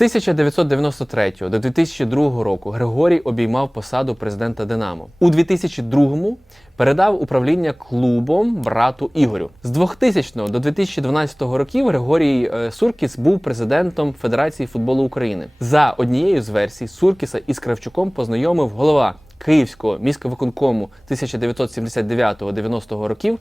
1993 до 2002 року Григорій обіймав посаду президента Динамо. У 2002 передав управління клубом брату Ігорю. З 2000 до 2012 років Григорій е, Суркіс був президентом Федерації футболу України. За однією з версій Суркіса із Кравчуком познайомив голова Київського міськвиконкому 1979-90 років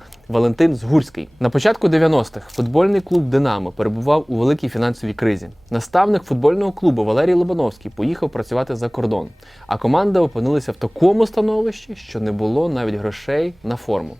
Валентин Згурський. На початку 90-х футбольний клуб Динамо перебував у великій фінансовій кризі. Наставник футбольного клубу Валерій Лобановський поїхав працювати за кордон, а команда опинилася в такому становищі, що не було навіть грошей на форму.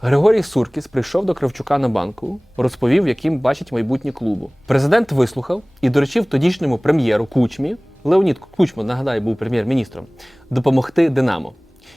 Григорій Суркіс прийшов до Кравчука на банку, розповів, яким бачить майбутнє клубу. Президент вислухав і доручив тодішньому прем'єру Кучмі Леонід Кучма, нагадаю, був прем'єр-міністром, допомогти Динамо.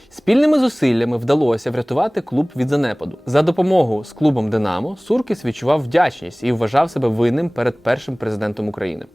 Спільними зусиллями вдалося врятувати клуб від занепаду. За допомогу з клубом Динамо Суркіс відчував вдячність і вважав себе винним перед першим президентом України.